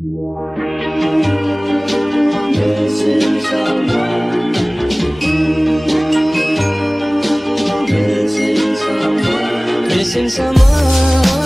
This is Missing someone.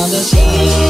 on the scene.